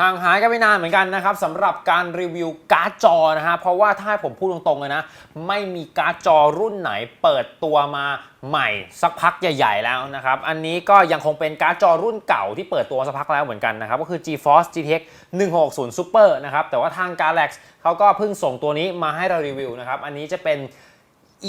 ห่างหายกันไปนานเหมือนกันนะครับสำหรับการรีวิวการ์ดจอนะฮะเพราะว่าถ้าให้ผมพูดตรงๆเลยนะ ไม่มีการ์ดจอรุ่นไหนเปิดตัวมาใหม่สักพักใหญ่ๆแล้วนะครับ อันนี้ก็ยังคงเป็นการ์ดจอรุ่นเก่าที่เปิดตัวสักพักแล้วเหมือนกันนะครับ ก็คือ GeForce GTX 1660 Super นะครับ แต่ว่าทาง Galax เขาก็เพิ่งส่งตัวนี้มาให้เรารีวิวนะครับ อันนี้จะเป็น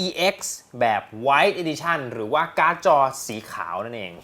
EX แบบ White Edition หรือว่าการ์ดจอสีขาวนั่นเอง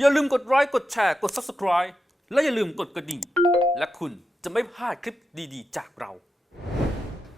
อย่าลืมกดไลค์กดแชร์กด Subscribe และอย่าลืมกดกระดิ่ง และคุณจะไม่พลาดคลิปดีๆ จากเรา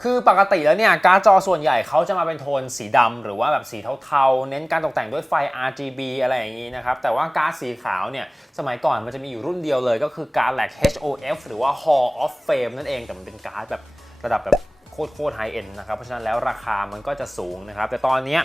คือปกติแล้วเนี่ย การ์ดจอส่วนใหญ่เขาจะมาเป็นโทนสีดำหรือว่าแบบสีเทาๆ เน้นการตกแต่งด้วยไฟ RGB อะไรอย่างนี้นะครับ แต่ว่าการ์ดสีขาวเนี่ย สมัยก่อนมันจะมีอยู่รุ่นเดียวเลย ก็คือการ์ดแหลก HOF หรือว่า Hall of Fame นั่นเอง แต่มันเป็นการ์ดแบบระดับแบบโคตรโคตรไฮเอ็นนะครับ เพราะฉะนั้นแล้วราคามันก็จะสูงนะครับ แต่ตอนนี้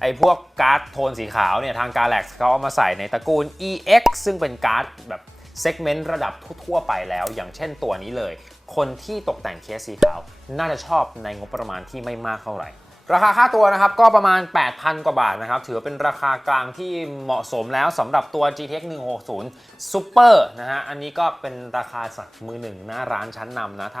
ไอ้พวกการ์ดโทนสีขาวเนี่ยทาง Galax เขาเอามาใส่ในตระกูล EX ซึ่งเป็นการ์ดแบบเซกเมนต์ระดับทั่วไปแล้ว อย่างเช่นตัวนี้เลย คนที่ตกแต่งเคสสีขาว น่าจะชอบในงบประมาณที่ไม่มากเท่าไหร่ ราคาค่าตัวนะครับก็ประมาณ 8,000 กว่าบาทนะครับ ถือว่าเป็นราคากลางที่เหมาะสมแล้วสำหรับตัว GTX 160 Super นะฮะ อันนี้ก็เป็นราคาจากมือหนึ่งหน้าร้านชั้นนำนะ ถ้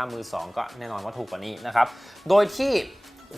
ามือ 2 ก็แน่นอนว่าถูกกว่านี้นะครับ โดยที่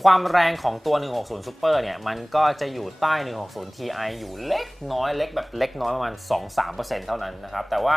ความแรงของตัว 160 Super เนี่ย มันก็จะอยู่ใต้ 160 Ti อยู่เล็กน้อยเล็กแบบเล็กน้อยประมาณ 2-3%เท่านั้นนะครับ แต่ว่า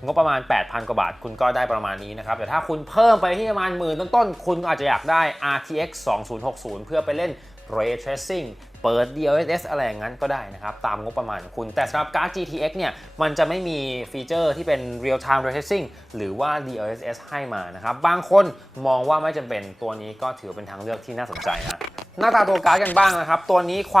งบประมาณ 8,000 กว่าบาท คุณก็ได้ประมาณนี้นะครับ แต่ถ้าคุณเพิ่มไปที่ประมาณหมื่นต้นๆ คุณอาจจะอยากได้ RTX 2060 เพื่อไปเล่น Ray Tracing เปิด DLSS อะไรอย่างนั้นก็ได้นะครับ ตามงบประมาณคุณ แต่สำหรับการ์ด GTX เนี่ย มันจะไม่มีฟีเจอร์ที่เป็น Real Time Ray Tracing หรือว่า DLSS ให้มานะครับ บางคนมองว่าไม่จำเป็นตัวนี้ก็ถือเป็นทางเลือกที่น่าสนใจนะหน้าตาตัวการ์ดกันบ้างนะครับ ตัวนี้คว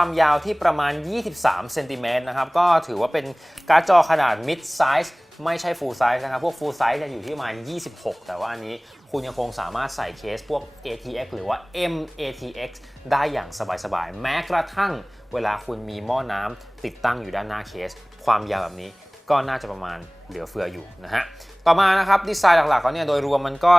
ามยาวที่ประมาณ 23 เซนติเมตรนะครับ ก็ถือว่าเป็นการ์ดจอขนาด mid size ไม่ใช่ full size นะครับ พวก full size จะอยู่ที่ประมาณ 26 แต่ว่าอันนี้คุณยังคงสามารถใส่เคสพวก ATX หรือว่า MATX ได้อย่างสบายๆ แม้กระทั่งเวลาคุณมีหม้อน้ำติดตั้งอยู่ด้านหน้าเคส ความยาวแบบนี้ก็น่าจะประมาณเหลือเฟืออยู่นะฮะ ต่อมานะครับดีไซน์หลักๆเขาเนี่ยโดยรวมมันก็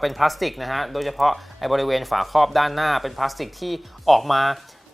เป็นพลาสติกนะฮะ โดยเฉพาะไอ้บริเวณฝาครอบด้านหน้าเป็นพลาสติกที่ออกมา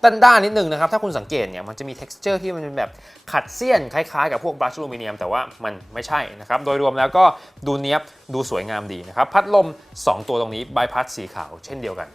ด้านๆนิดนึงนะครับ ถ้าคุณสังเกตเนี่ยมันจะมี t e x t อร์ที่มันเป็นแบบขัดเสี้ยนคล้ายๆกับพวกบลัชอลูมิเนียมแต่ว่ามันไม่ใช่นะครับ โดยรวมแล้วก็ดูเนี้ยบดูสวยงามดีนะครับ พัดลม 2 ตัวตรงนี้ใบพัดสีขาวเช่นเดียวกัน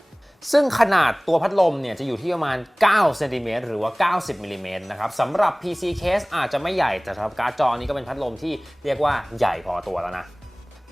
ซึ่งขนาดตัวพัดลมเนี่ยจะอยู่ที่ประมาณ 9 เซนติเมตรหรือว่า 90มิลลิเมตรนะครับสำหรับ PC case อาจจะไม่ใหญ่แต่สำหรับการ์ดจอนี้ก็เป็นพัดลมที่เรียกว่าใหญ่พอตัวแล้วนะ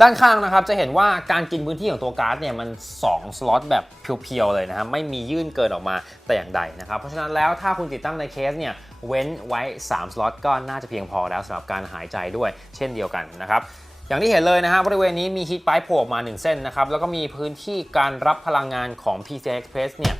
ด้านข้างนะครับจะเห็นว่าการกินพื้นที่ของตัวการ์ดเนี่ยมัน 2 สล็อตแบบเพียวๆเลยนะครับไม่มียื่นเกินออกมาแต่อย่างใดนะครับ เพราะฉะนั้นแล้วถ้าคุณติดตั้งในเคสเนี่ยเว้นไว้ 3 สล็อตก็น่าจะเพียงพอแล้วสำหรับการหายใจด้วยเช่นเดียวกันนะครับอย่างที่เห็นเลยนะฮะบริเวณนี้มีฮีทไ i ์โผล่มา 1 เส้นนะครับแล้วก็มีพื้นที่การรับพลังงานของ PCI Express เนี่ย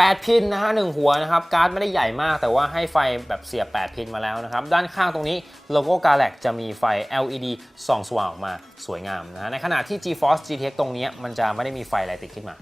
8 พินนะฮะหนึ่งหัวนะครับการ์ดไม่ได้ใหญ่มากแต่ว่าให้ไฟแบบเสียบ 8 พินมาแล้วนะครับด้านข้างตรงนี้โลโก้ Galax จะมีไฟ LED ส่องสว่างออกมาสวยงามนะฮะในขณะที่ GeForce GTX ตรงนี้มันจะไม่ได้มีไฟอะไรติดขึ้นมา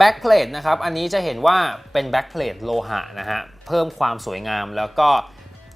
Backplate นะครับอันนี้จะเห็นว่าเป็น Backplate โลหะนะฮะเพิ่มความสวยงามแล้วก็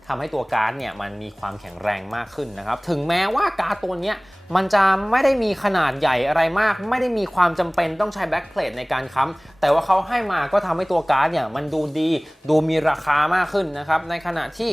ทำให้ตัวการ์ดเนี่ยมันมีความแข็งแรงมากขึ้นนะครับ ถึงแม้ว่าการ์ดตัวนี้มันจะไม่ได้มีขนาดใหญ่อะไรมาก ไม่ได้มีความจำเป็นต้องใช้ Backplate ในการค้ำแต่ว่าเขาให้มาก็ทำให้ตัวการ์ดเนี่ยมันดูดีดูมีราคามากขึ้นนะครับ ในขณะที่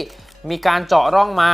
มีการเจาะร่องมา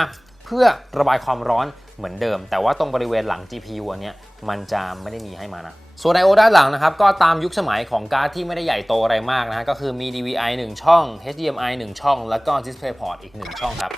เพื่อระบายความร้อนเหมือนเดิม แต่ว่าตรงบริเวณหลัง GPU อันเนี้ยมันจะไม่ได้มีให้มานะ ส่วน I/O ด้านหลังนะครับ ก็ตามยุคสมัยของการ์ดที่ไม่ได้ใหญ่โตอะไรมากนะฮะก็คือมี DVI 1 ช่อง HDMI 1 ช่อง แล้วก็ DisplayPort อีก 1 ช่องครับ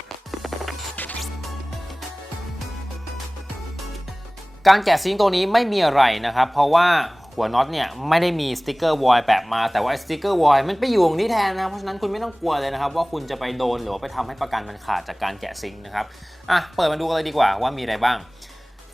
การแกะซิงค์ตัวนี้ไม่มีอะไรนะครับ เพราะว่าหัวน็อตเนี่ยไม่ได้มีสติกเกอร์วอยล์แปะมาแต่ว่าสติกเกอร์วอยล์มันไปอยู่ตรงนี้แทนนะเพราะฉะนั้นคุณไม่ต้องกลัวเลยนะครับ ว่าคุณจะไปโดนหรือว่าไปทำให้ประกันมันขาดจากการแกะซิงค์นะครับอะเปิดมาดูกันเลยดีกว่าว่ามีอะไรบ้าง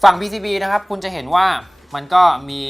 ฝั่ง PCB นะครับคุณจะเห็นว่ามันก็มี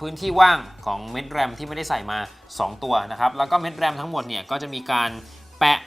พื้นที่ว่างของเม็ดแรมที่ไม่ได้ใส่มา 2 ตัวนะครับ แล้วก็เม็ดแรมทั้งหมดเนี่ยก็จะมีการแปะ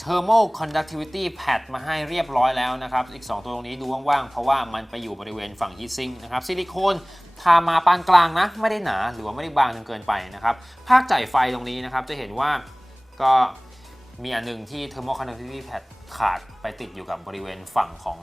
Thermal Conductivity Pad มาให้เรียบร้อยแล้วนะครับ อีก 2 ตัวตรงนี้ดูว่างๆ เพราะว่ามันไปอยู่บริเวณฝั่ง Heat Sink นะครับ ซิลิโคนทามาปานกลางนะ ไม่ได้หนาหรือว่าไม่ได้บางจนเกินไปนะครับ ภาคจ่ายไฟตรงนี้นะครับ จะเห็นว่าก็ มีอันหนึงที่ thermal conductivity pad ขาดไปติดอยู่กับบริเวณฝั่งของ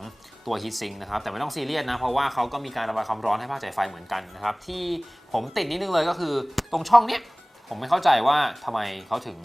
ตัว heat sink นะครับ แต่ไม่ต้องซีเรียสนะ เพราะว่าเขาก็มีการระบายความร้อนให้ภาคจ่ายไฟเหมือนกันนะครับ ที่ผมติดนิดนึงเลยก็คือตรงช่องเนี้ย ผมไม่เข้าใจว่าทำไมเขาถึง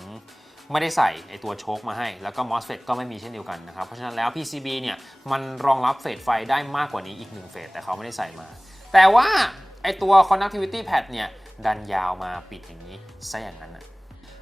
ไม่ได้ใส่ไอตัวโชคมาให้ แล้วก็ MOSFET ก็ไม่มีเช่นเดียวกันนะครับ เพราะฉะนั้นแล้ว PCB เนี่ยมันรองรับเฟสไฟได้มากกว่านี้อีกหนึ่งเฟสแต่เขาไม่ได้ใส่มา แต่ว่าไอตัว conductivity pad เนี่ยดันยาวมาปิดอย่างนี้ซะอย่างนั้นนะ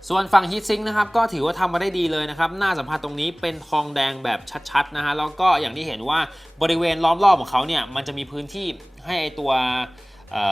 ส่วนฝั่ง Heat Sink นะครับก็ถือว่าทำมาได้ดีเลยนะครับหน้าสัมผัสตรงนี้เป็นทองแดงแบบชัดๆนะฮะแล้วก็อย่างที่เห็นว่าบริเวณล้อมรอบของเขาเนี่ยมันจะมีพื้นที่ให้ไอ้ตัว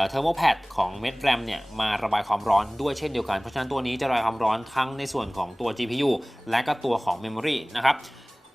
เทอร์โมแพดของเม็ดแรมเนี่ยมาระบายความร้อนด้วยเช่นเดียวกัน เพราะฉะนั้นตัวนี้จะระบายความร้อนทั้งในส่วนของตัว GPU และก็ตัวของ Memory นะครับ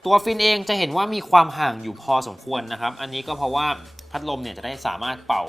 ตัวฟินเองจะเห็นว่ามีความห่างอยู่พอสมควรนะครับ อันนี้ก็เพราะว่าพัดลมเนี่ยจะได้สามารถเป่า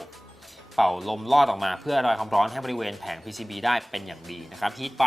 เป่าลมลอดออกมา เพื่อระบายความร้อนให้บริเวณแผง PCB ได้เป็นอย่างดีนะครับฮีทไ p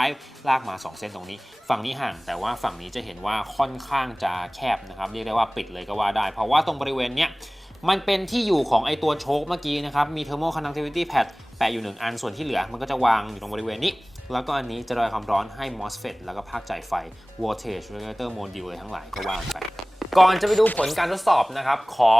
ลากมา 2 เส้นตรงนี้ ฝั่งนี้ห่างแต่ว่าฝั่งนี้จะเห็นว่าค่อนข้างจะแคบนะครับ เรียกได้ว่าปิดเลยก็ว่าได้ เพราะว่าตรงบริเวณเนี้ยมันเป็นที่อยู่ของไอตัวโชคเมื่อกี้นะครับ มี thermal conductivity pad แปะอยู่1อัน ส่วนที่เหลือมันก็จะวางอยู่ตรงบริเวณนี้ แล้วก็อันนี้จะระบายความร้อนให้ MOSFET แล้วก็ภาคจ่ายไฟ voltage regulator module ทั้งหลายก็วากันไป ก่อนจะไปดูผลการทดสอบนะครับ ขอ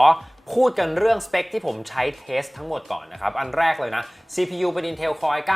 พูดกันเรื่องสเปคที่ผมใช้เทสทั้งหมดก่อนนะครับ อันแรกเลยนะ CPU เป็น Intel Core i9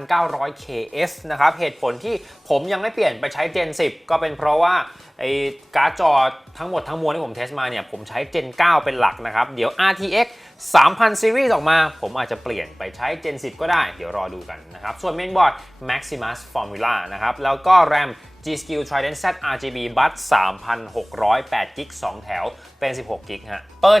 9900 KS นะครับ เหตุผลที่ผมยังไม่เปลี่ยนไปใช้ Gen 10 ก็เป็นเพราะว่าไอ้การ์ดจอทั้งหมดทั้งมวลที่ผมเทสมาเนี่ย ผมใช้ Gen 9 เป็นหลักนะครับ เดี๋ยว RTX 3000 Series ออกมา ผมอาจจะเปลี่ยนไปใช้ Gen 10 ก็ได้ เดี๋ยวรอดูกันนะครับ ส่วน Mainboard Maximus Formula นะครับ แล้วก็ RAM G Skill Trident Z RGB Bus 3,608 g b 2แถว เป็น 16 g b ฮะ เปิด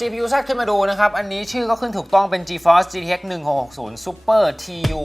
GPU Z ขึ้นมาดูนะครับ อันนี้ชื่อก็ขึ้นถูกต้องเป็น GeForce GTX 1660 Super TU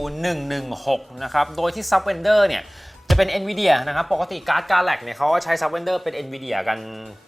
116 นะครับ โดยที่ Subwender เนี่ย จะเป็น NVIDIA นะครับปกติการ์ดการ์แลกเนี่ยเขาก็ใช้ Subwender เป็น NVIDIA กัน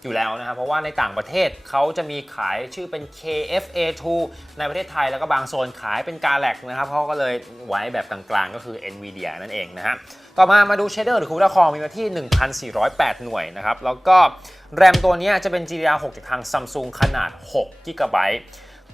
อยู่แล้วนะครับ เพราะว่าในต่างประเทศเขาจะมีขายชื่อเป็น KFA2 ในประเทศไทยแล้วก็บางโซนขายเป็นการ์แลกนะครับเขาก็เลยไว้แบบกลางๆ ก็คือ NVIDIA นั่นเองนะฮะต่อมามาดูเชดเดอร์หรือคูดาคอมีมาที่ 1,408 หน่วยนะครับ แล้วก็แรมตัวนี้จะเป็น GDDR6 จากทาง Samsung ขนาด6 g b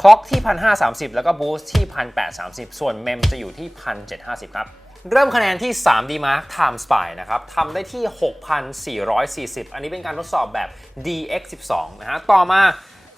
คล็อกที่ 1,530 แล้วก็บูสต์ที่ 1,830 ส่วนเมมจะอยู่ที่ 1,750 ครับ เริ่มคะแนนที่ 3D Mark Time Spy นะครับทำได้ที่ 6,440 อันนี้เป็นการทดสอบแบบ DX12 นะฮะ ต่อมา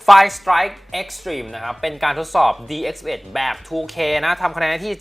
Fire Strike Extreme นะครับ เป็นการทดสอบ DX11 แบบ 2K นะทำคะแนนได้ที่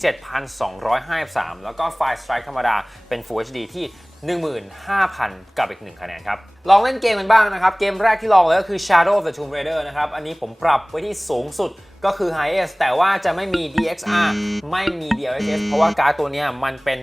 7,253 แล้วก็ Fire Strike ธรรมดาเป็น Full HD ที่ 15,000 กับอีก 1 คะแนนครับ ลองเล่นเกมกันบ้างนะครับ เกมแรกที่ลองเลยก็คือ Shadow of the Tomb Raider นะครับ อันนี้ผมปรับไว้ที่สูงสุดก็คือ Highest แต่ว่าจะไม่มี DXR ไม่มี DLSS เพราะว่าการ์ดตัวนี้มันเป็น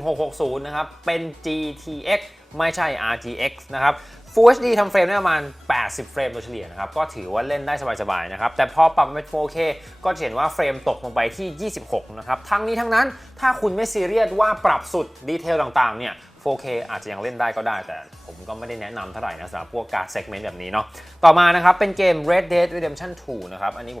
1660 นะครับ เป็น GTX ไม่ใช่ RTX นะครับ Full HD ทำเฟรมได้ประมาณ 80 เฟรมโดยเฉลี่ยนะครับ ก็ถือว่าเล่นได้สบายๆนะครับ แต่พอปรับเป็น 4K ก็จะเห็นว่าเฟรมตกลงไปที่ 26 นะครับ ทั้งนี้ทั้งนั้นถ้าคุณไม่ซีเรียสว่าปรับสุดดีเทลต่างๆ เนี่ย 4K อาจจะยังเล่นได้ก็ได้ แต่ผมก็ไม่ได้แนะนำเท่าไหร่นะสำหรับพวกการ์ดเซกเมนต์แบบนี้เนาะต่อมานะครับเป็นเกม Red Dead Redemption 2 นะครับ อันนี้ผ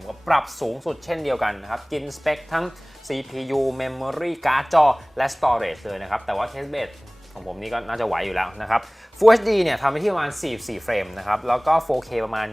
มก็ปรับสูงสุดเช่นเดียวกันนะครับ กินสเปคทั้ง CPU Memory การ์ดจอ และ Storage เลยนะครับ แต่ว่า Test Bed ของผมนี่ก็น่าจะไหวอยู่แล้วนะครับ Full HD เนี่ยทำไปที่ประมาณ 44 เฟรมนะครับ แล้วก็ 4K ประมาณ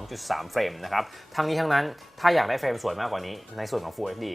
22.3 เฟรมนะครับ ทั้งนี้ทั้งนั้นถ้าอยากได้เฟรมสวยมากกว่านี้ในส่วนของ Full HD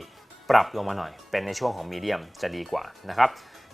ปรับลงมาหน่อย เป็นในช่วงของ Medium จะดีกว่านะครับ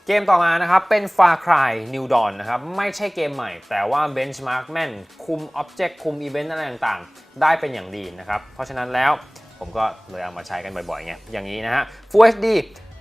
เกมต่อมานะครับ เป็น Far Cry New Dawn นะครับ ไม่ใช่เกมใหม่ แต่ว่า Benchmark แม่นคุม Object คุม Event อะไรต่างๆ ได้เป็นอย่างดีนะครับ เพราะฉะนั้นแล้วผมก็เลยเอามาใช้กันบ่อยๆไงอย่างนี้นะฮะ Full HD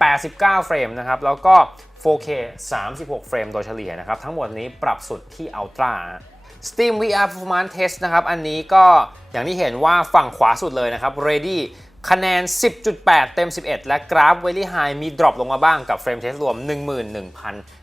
89 เฟรมนะครับ แล้วก็ 4K 36 เฟรมโดยเฉลี่ยนะครับ ทั้งหมดนี้ปรับสุดที่ Ultra Steam VR Performance Test นะครับ อันนี้ก็อย่างที่เห็นว่าฝั่งขวาสุดเลยนะครับ Ready คะแนน 10.8 เต็ม 11 และกราฟเวลี่ไฮมีดรอปลงมาบ้างกับเฟรมเทสรวม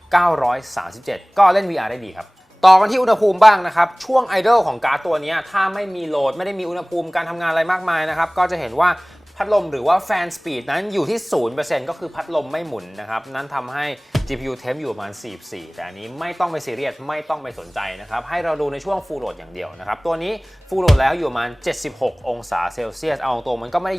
11,937 ก็เล่น VR ได้ดีครับ ต่อกันที่อุณหภูมิบ้างนะครับ ช่วงไอดอลของการ์ดตัวนี้ถ้าไม่มีโหลด ไม่ได้มีอุณหภูมิการทำงานอะไรมากมายนะครับ ก็จะเห็นว่า พัดลมหรือว่าแฟนสปีดนั้นอยู่ที่ 0%ก็คือพัดลมไม่หมุนนะครับ นั่นทำให้ GPU temp อยู่ประมาณ 44 แต่อันนี้ไม่ต้องไปซีเรียส ไม่ต้องไปสนใจนะครับ ให้เราดูในช่วง full load อย่างเดียวนะครับ ตัวนี้ full load แล้วอยู่ประมาณ 76 องศาเซลเซียส เอาตรงมันก็ไม่ได้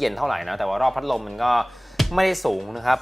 เย็นเท่าไหร่นะ แต่ว่ารอบพัดลมมันก็ ไม่ได้สูงนะครับ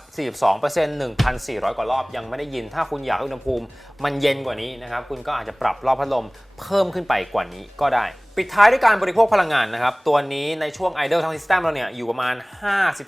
42% 1,400 กว่ารอบยังไม่ได้ยิน ถ้าคุณอยากให้อุณหภูมิ มันเย็นกว่านี้นะครับ คุณก็อาจจะปรับรอบพัดลมเพิ่มขึ้นไปกว่านี้ก็ได้ ปิดท้ายด้วยการบริโภคพลังงานนะครับ ตัวนี้ในช่วง Idle ทั้ง System เราเนี่ยอยู่ประมาณ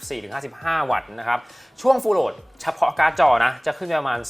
54-55 วัตต์นะครับ ช่วง Full Load เฉพาะการ์ดจอนะ จะขึ้นไปประมาณ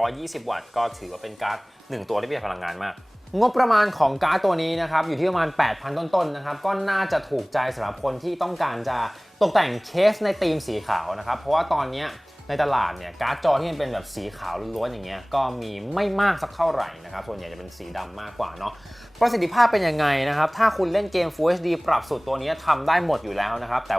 220 วัตต์ ก็ถือว่าเป็นการ์ด1ตัวที่ประหยัดพลังงานมาก งบประมาณของการ์ดตัวนี้นะครับอยู่ที่ประมาณ 8,000 ต้นๆนะครับก็น่าจะถูกใจสำหรับคนที่ต้องการจะตกแต่งเคสในธีมสีขาวนะครับเพราะว่าตอนนี้ในตลาดเนี่ยการ์ดจอที่มันเป็นแบบสีขาวล้วนๆอย่างเงี้ยก็มีไม่มากสักเท่าไหร่นะครับส่วนใหญ่จะเป็นสีดำมากกว่าเนาะประสิทธิภาพเป็นยังไงนะครับ ถ้าคุณเล่นเกม Full HD ปรับสุดตัวนี้ทำได้หมดอยู่แล้วนะครับ แต่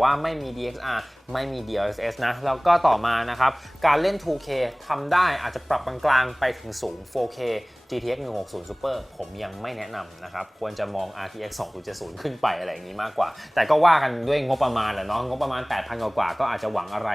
ว่าไม่มี DXR ไม่มี DLSS นะ แล้วก็ต่อมานะครับ การเล่น 2K ทำได้อาจจะปรับกลางๆไปถึงสูง 4K GTX 160 Super ผมยังไม่แนะนำนะครับ ควรจะมอง RTX 2070 ขึ้นไปอะไรอย่างนี้มากกว่า แต่ก็ว่ากันด้วยงบประมาณแหละเนาะ งบประมาณ 8,000 กว่าก็อาจจะหวังอะไร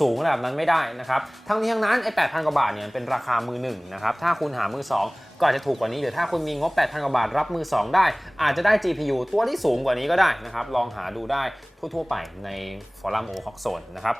สูงระดับนั้นไม่ได้นะครับ ทั้งนี้ทั้งนั้นไอ้ 8,000 กว่าบาทเนี่ยเป็นราคามือหนึ่งนะครับ ถ้าคุณหามือ2ก็อาจจะถูกกว่านี้หรือถ้าคุณมีงบ 8,000 กว่าบาทรับมือ 2 ได้ อาจจะได้ GPU ตัวที่สูงกว่านี้ก็ได้นะครับ ลองหาดูได้ทั่ว ๆ ไปในฟอรัมโอฮอกโซนนะครับ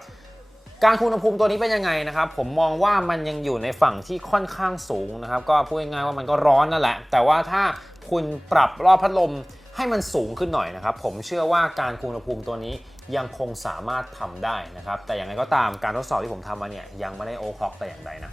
การคุมอุณหภูมิตัวนี้เป็นยังไงนะครับ ผมมองว่ามันยังอยู่ในฝั่งที่ค่อนข้างสูงนะครับ ก็พูดง่ายๆว่ามันก็ร้อนนั่นแหละ แต่ว่าถ้าคุณปรับรอบพัดลมให้มันสูงขึ้นหน่อยนะครับ ผมเชื่อว่าการคุมอุณหภูมิตัวนี้ยังคงสามารถทำได้นะครับ แต่อย่างไรก็ตามการทดสอบที่ผมทำมาเนี่ยยังไม่ได้โอคล็อกแต่อย่างใดนะ